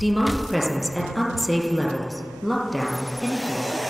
Demonic presence at unsafe levels. Lockdown in